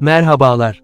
Merhabalar.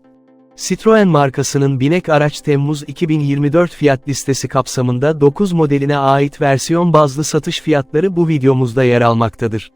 Citroen markasının binek araç Temmuz 2024 fiyat listesi kapsamında 9 modeline ait versiyon bazlı satış fiyatları bu videomuzda yer almaktadır.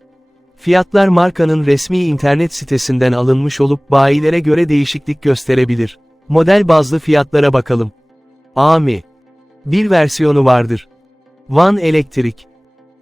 Fiyatlar markanın resmi internet sitesinden alınmış olup bayilere göre değişiklik gösterebilir. Model bazlı fiyatlara bakalım. AMI. Bir versiyonu vardır. Van elektrik.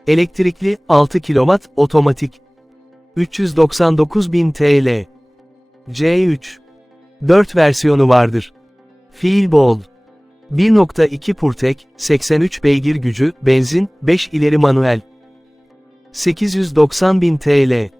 Elektrikli 6 kW otomatik. 399.000 TL. C3. 4 versiyonu vardır. Feelball. 1.2 Purtek, 83 beygir gücü, benzin, 5 ileri manuel. 890.000 TL.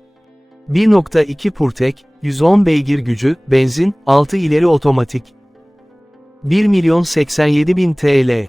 1.2 Purtek, 110 beygir gücü, benzin, 6 ileri otomatik. 1 milyon 87 bin TL.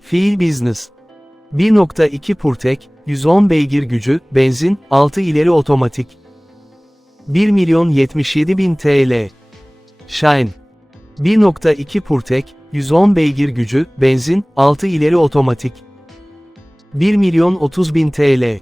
Fiil Business. 1.2 Purtek, 110 beygir gücü, benzin, 6 ileri otomatik. 1 milyon 77 bin TL. Shine. 1.2 Purtek, 110 beygir gücü, benzin, 6 ileri otomatik. 1 milyon 30 bin TL.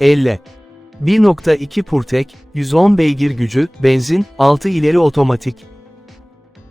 50. 1.2 Purtek, 110 beygir gücü, benzin, 6 ileri otomatik.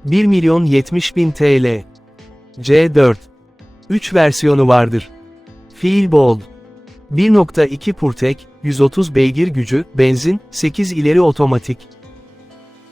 1 milyon 70 bin TL. C4. 3 versiyonu vardır. Feelball. 1.2 Purtek, 130 beygir gücü, benzin, 8 ileri otomatik.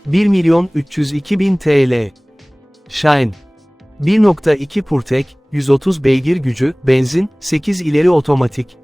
1 milyon 302 bin TL. Shine. 1.2 Purtek, 130 beygir gücü, benzin, 8 ileri otomatik.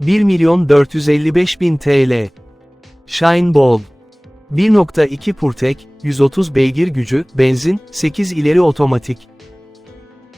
1 milyon 455 bin TL. Shine Ball. 1.2 Purtek, 130 beygir gücü, benzin, 8 ileri otomatik.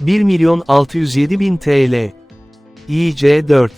1 milyon 607 bin TL. IC4.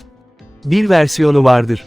Bir versiyonu vardır.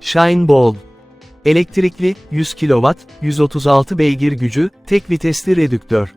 Shine Ball. Elektrikli, 100 kW, 136 beygir gücü, tek vitesli redüktör.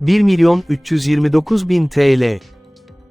1 milyon 329 bin TL.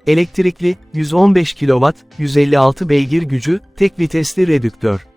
Elektrikli, 115 kW, 156 beygir gücü, tek vitesli redüktör.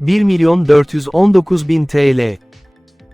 1 milyon 419 bin TL.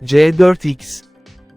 C4X.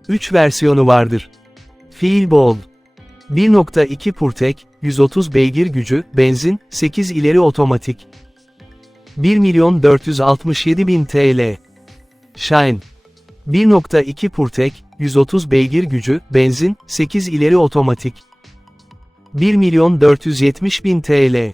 3 versiyonu vardır. Feelball. 1.2 Purtek, 130 beygir gücü, benzin, 8 ileri otomatik. 1 milyon 467 bin TL. Shine. 1.2 Purtek, 130 beygir gücü, benzin, 8 ileri otomatik. 1 milyon 470 bin TL.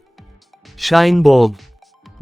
Shine Ball.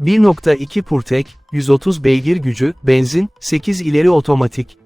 1.2 Purtek, 130 beygir gücü, benzin, 8 ileri otomatik.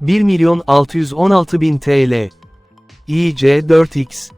1 milyon 616 bin TL. IC4X.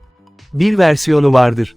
Bir versiyonu vardır.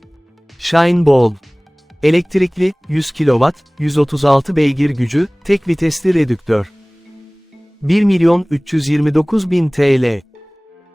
Shine Ball. Elektrikli, 100 kW, 136 beygir gücü, tek vitesli redüktör. 1 milyon 329 bin TL.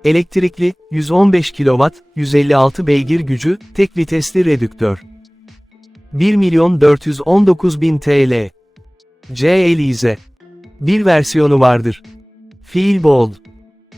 Elektrikli, 115 kW, 156 beygir gücü, tek vitesli redüktör. 1 milyon 419 bin TL. C. Bir versiyonu vardır. Feelball.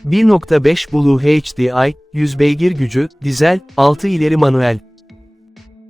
1.5 Blue HDI, 100 beygir gücü, dizel, 6 ileri manuel.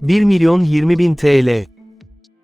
1 milyon 20 bin TL.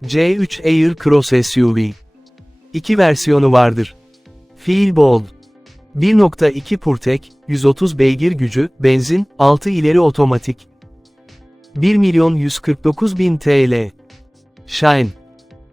C3 Air Cross SUV. İki versiyonu vardır. Feelball. 1.2 Purtek, 130 beygir gücü, benzin, 6 ileri otomatik. 1 milyon 149 bin TL. Shine.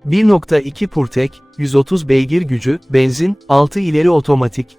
1.2 Purtek, 130 beygir gücü, benzin, 6 ileri otomatik.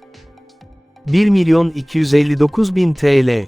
1 milyon 259 bin TL.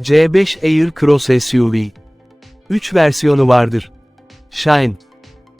C5 Air Cross SUV. 3 versiyonu vardır. Shine.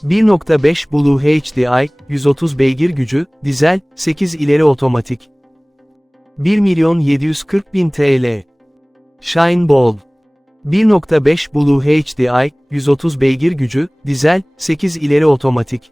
1.5 Blue HDI, 130 beygir gücü, dizel, 8 ileri otomatik. 1 milyon 740 bin TL. Shine Ball. 1.5 Blue HDI, 130 beygir gücü, dizel, 8 ileri otomatik.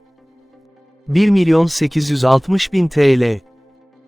1 milyon 860 bin TL.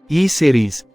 E-Series.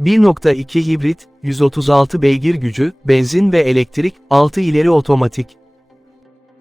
1.2 hibrit, 136 beygir gücü, benzin ve elektrik, 6 ileri otomatik.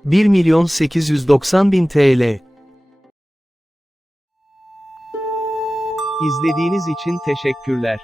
1 milyon 890 bin TL. İzlediğiniz için teşekkürler.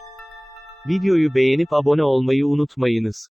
Videoyu beğenip abone olmayı unutmayınız.